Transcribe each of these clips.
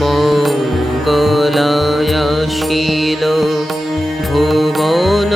মঙ্গলায়াশীল ভুবন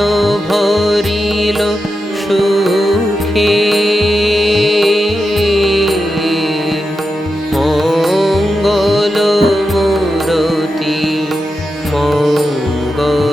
ভরিল সুখে। মঙ্গল মূরতি মঙ্গলায়াশীল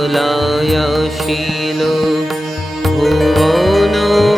ভুবন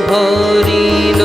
ভরিল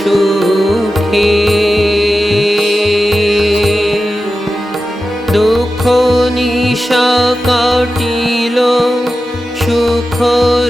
সুখে। দুঃখ নিশা কাটিল সুখ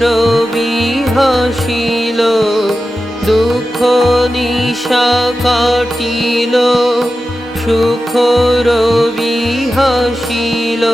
রবি হাসিল দুঃখ নিশা কাটিল সুখ রবি হাসিল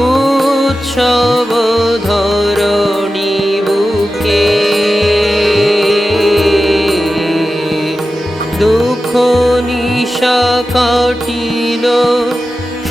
উৎসব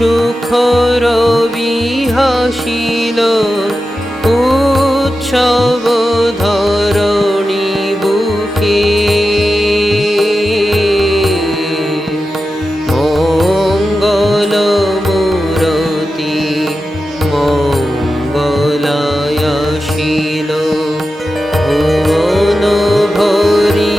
সুখ রবি হাসিল উৎসব ধরণী বুকে। মঙ্গল মূরতি মঙ্গলায়শীল ভুবন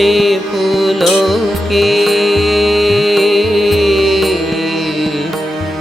নাচে ফুলকে।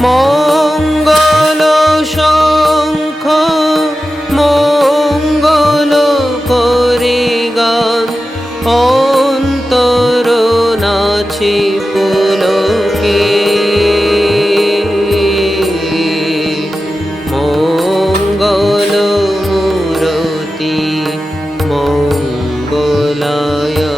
মঙ্গল শঙ্খ মঙ্গল করে গান। অন্তর নাচে পুলকে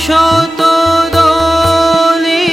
শত দলে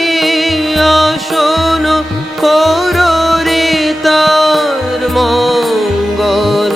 আসন কররে তার মঙ্গল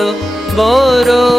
বরশীল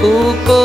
不够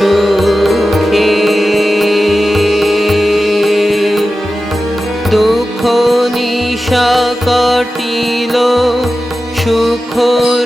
সুখে। দুঃখ নিশা কাটিল সুখ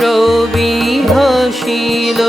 রবি হাসিল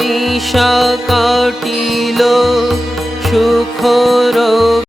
নিশা কাটিল সুখ